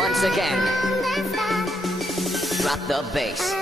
Once again, drop the bass.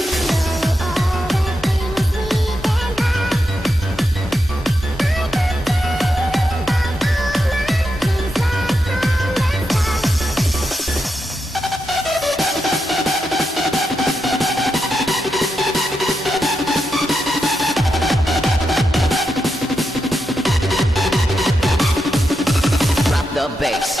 Bass.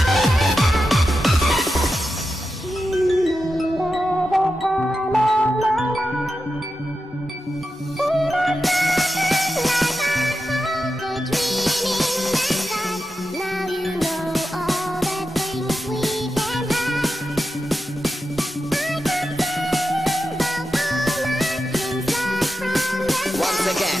Again,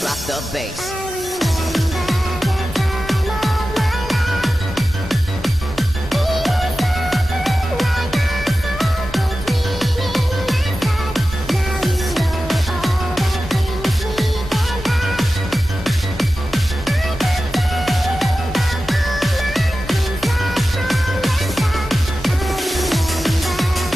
drop the bass.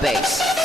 bass.